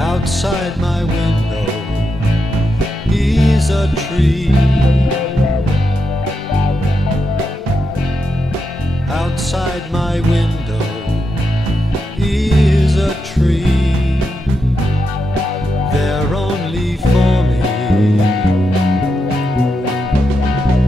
Outside my window is a tree. Outside my window is a tree. They're only for me.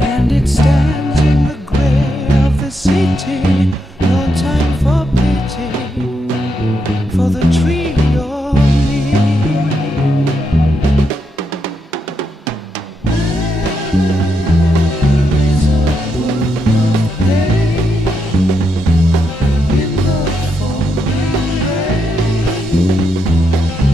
And it stands in the gray of the city. No time for.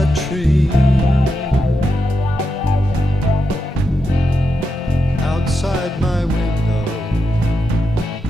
a tree. Outside my window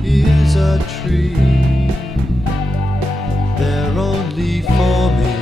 is a tree. There only for me.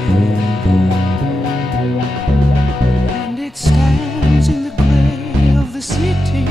And it stands in the gray of the city.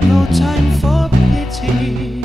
No time for pity.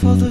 For the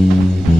Música